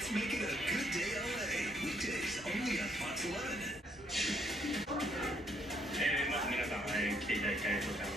Let's make it a good day LA. Weekdays only on Fox 11.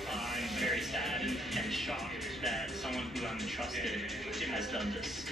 I'm very sad and shocked that someone who I'm entrusted has done this.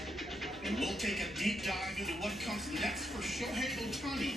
And we'll take a deep dive into what comes next for Shohei Ohtani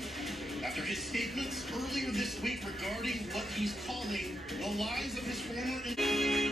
after his statements earlier this week regarding what he's calling the lies of his former...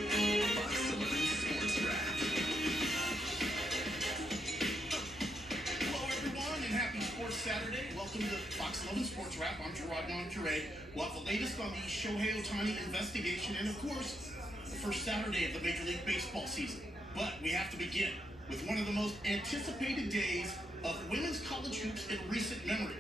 Saturday. Welcome to Fox 11 Sports Wrap. I'm Geraud Moncuré. We'll have the latest on the Shohei Ohtani investigation and, of course, the first Saturday of the Major League Baseball season. But we have to begin with one of the most anticipated days of women's college hoops in recent memory.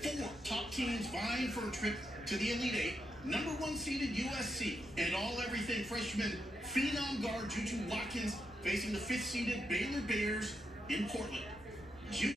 Four top teams vying for a trip to the Elite Eight, number one seeded USC, and all everything freshman phenom guard Juju Watkins facing the fifth seeded Baylor Bears in Portland.